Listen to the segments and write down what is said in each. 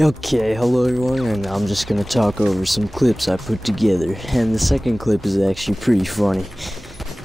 Okay, hello everyone, and I'm just gonna talk over some clips I put together, and the second clip is actually pretty funny.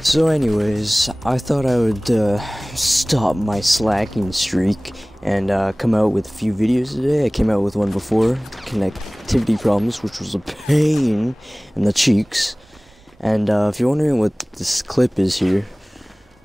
So anyways, I thought I would uh, stop my slacking streak and uh, come out with a few videos today. I came out with one before, connectivity problems, which was a pain in the cheeks. And uh, if you're wondering what this clip is here,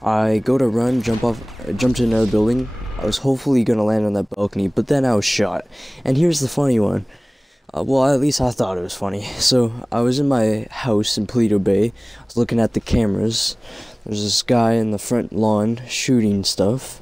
I go to run, jump off, jump to another building. I was hopefully gonna land on that balcony, but then I was shot. And here's the funny one. Uh, well, at least I thought it was funny. So I was in my house in Paleto Bay. I was looking at the cameras. There's this guy in the front lawn shooting stuff.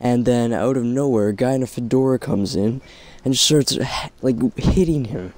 And then out of nowhere, a guy in a fedora comes in and just starts like hitting him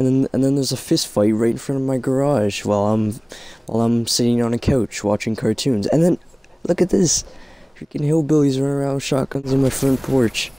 and then and then there's a fist fight right in front of my garage while I'm while I'm sitting on a couch watching cartoons. And then look at this, freaking hillbillies running around with shotguns on my front porch.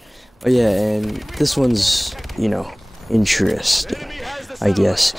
Oh yeah, and this one's you know interesting, I guess.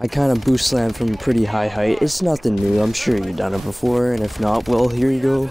I kind of boost slam from a pretty high height. It's nothing new. I'm sure you've done it before, and if not, well, here you go.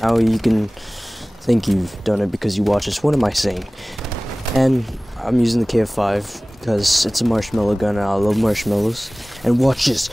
Now you can think you've done it because you watch this. What am I saying? And I'm using the KF5 because it's a marshmallow gun and I love marshmallows. And watch this.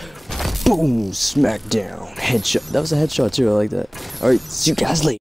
Boom! Smack down. Headshot. That was a headshot too. I like that. Alright, see you guys later.